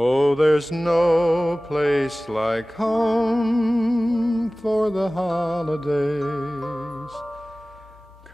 Oh, there's no place like home for the holidays.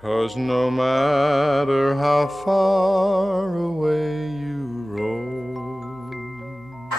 Cause no matter how far away you roam,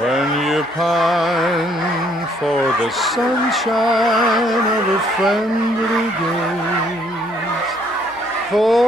when you pine for the sunshine of a friendly gaze, for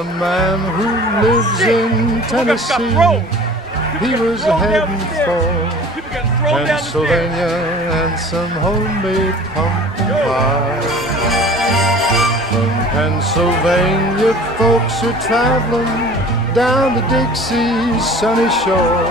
a man who lives in Tennessee. He was heading for Pennsylvania and some homemade pumpkin pie. From Pennsylvania, folks are traveling down the Dixie's sunny shore.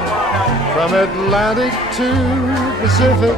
From Atlantic to Pacific,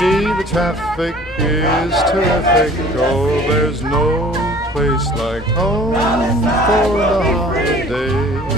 gee, the traffic is terrific. Oh, there's no place like home for the holidays.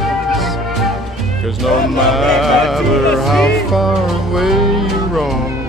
Cause no matter how far away you roam,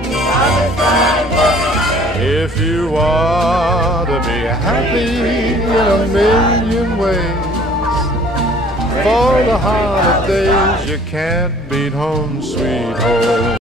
if you want to be happy in a million ways, for the holidays you can't beat home, sweet home.